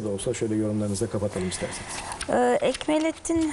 da olsa şöyle yorumlarınızla kapatalım isterseniz. Ee, Ekmelettin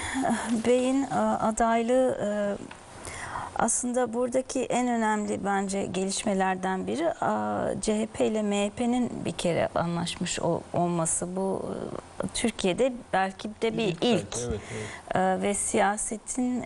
Bey'in e, adaylığı e, aslında buradaki en önemli bence gelişmelerden biri e, CHP ile MHP'nin bir kere anlaşmış ol- olması. Bu Türkiye'de belki de bir ilk. Evet, evet. Ee, ve siyasetin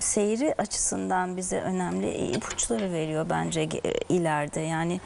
seyri açısından bize önemli ipuçları veriyor bence ileride. Yani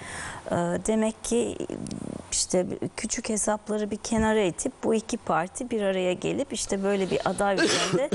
demek ki işte küçük hesapları bir kenara itip bu iki parti bir araya gelip işte böyle bir aday üzerinde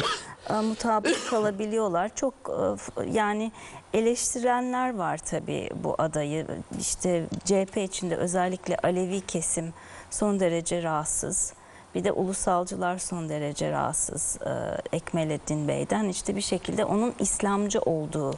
e, mutabık kalabiliyorlar. Çok e, yani eleştirenler var tabii bu adayı. İşte CHP içinde özellikle Alevi kesim son derece rahatsız. Bir de ulusalcılar son derece rahatsız e, Ekmelettin Bey'den. İşte bir şekilde onun İslamcı olduğu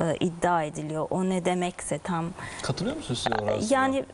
e, iddia ediliyor. O ne demekse tam. Katılıyor musunuz siz? Yani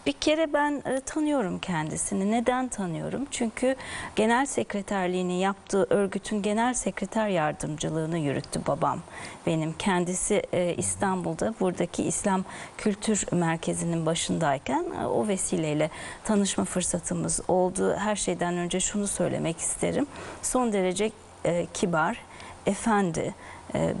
bir kere ben e, tanıyorum kendisini. Neden tanıyorum? Çünkü genel sekreterliğini yaptığı örgütün genel sekreter yardımcılığını yürüttü babam. Benim kendisi e, İstanbul'da buradaki İslam Kültür Merkezi'nin başındayken e, o vesileyle tanışma fırsatımız oldu. Her şeyden önce şunu söylemek isterim. Son derece e, kibar, efendi e,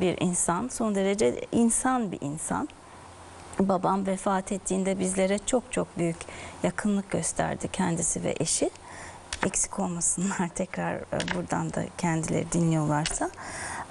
bir insan, son derece insan bir insan. Babam vefat ettiğinde bizlere çok çok büyük yakınlık gösterdi kendisi ve eşi. Eksik olmasınlar tekrar e, buradan da kendileri dinliyorlarsa.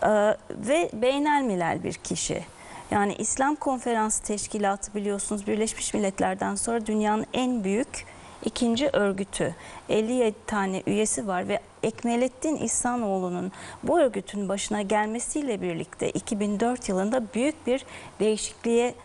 Ee, ve beynelmilel bir kişi. Yani İslam Konferansı Teşkilatı biliyorsunuz Birleşmiş Milletler'den sonra dünyanın en büyük ikinci örgütü. 57 tane üyesi var ve Ekmelettin İhsanoğlu'nun bu örgütün başına gelmesiyle birlikte 2004 yılında büyük bir değişikliğe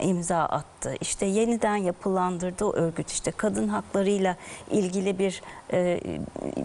imza attı. İşte yeniden yapılandırdı o örgüt. İşte kadın haklarıyla ilgili bir e,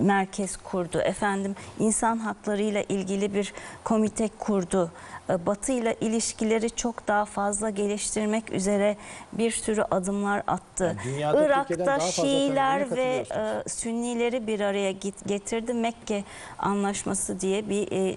merkez kurdu. Efendim insan haklarıyla ilgili bir komite kurdu. E, Batı ile ilişkileri çok daha fazla geliştirmek üzere bir sürü adımlar attı. Yani Irak'ta Şiiler ve e, Sünnileri bir araya git- getirdi. Mekke Anlaşması diye bir e,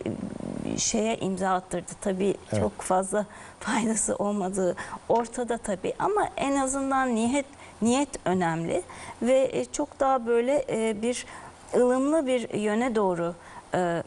şeye imza attırdı. Tabii Evet. çok fazla faydası olmadığı ortada tabii ama en azından niyet niyet önemli ve e, çok daha böyle e, bir ılımlı bir yöne doğru e,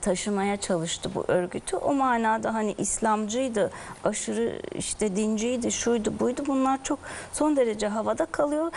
taşımaya çalıştı bu örgütü. O manada hani İslamcıydı, aşırı işte dinciydi, şuydu buydu bunlar çok son derece havada kalıyor.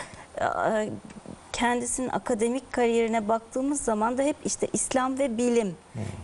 E, Kendisinin akademik kariyerine baktığımız zaman da hep işte İslam ve bilim,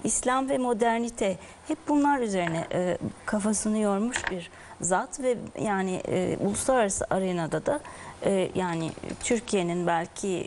İslam ve modernite hep bunlar üzerine e, kafasını yormuş bir zat ve yani e, uluslararası arenada da e, yani Türkiye'nin belki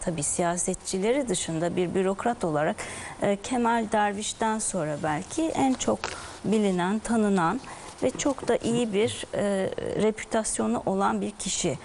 tabii siyasetçileri dışında bir bürokrat olarak e, Kemal Derviş'ten sonra belki en çok bilinen, tanınan ve çok da iyi bir e, reputasyonu olan bir kişi.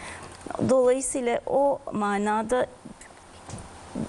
Dolayısıyla o manada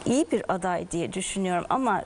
iyi bir aday diye düşünüyorum ama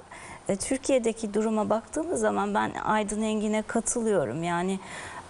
e, Türkiye'deki duruma baktığımız zaman ben Aydın Engin'e katılıyorum. Yani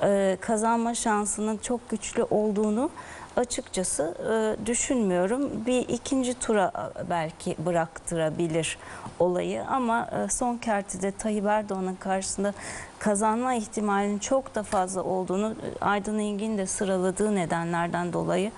e, kazanma şansının çok güçlü olduğunu açıkçası e, düşünmüyorum. Bir ikinci tura e, belki bıraktırabilir olayı ama e, son kertede Tayyip Erdoğan'ın karşısında kazanma ihtimalinin çok da fazla olduğunu e, Aydın Engin de sıraladığı nedenlerden dolayı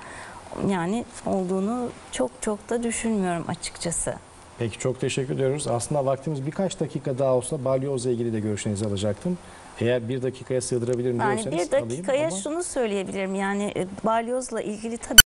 yani olduğunu çok çok da düşünmüyorum açıkçası. Peki çok teşekkür ediyoruz. Aslında vaktimiz birkaç dakika daha olsa balyozla ilgili de görüşlerinizi alacaktım. Eğer bir dakikaya sığdırabilirim Yani diyorsanız bir alayım dakikaya ama- şunu söyleyebilirim yani e, balyozla ilgili tabii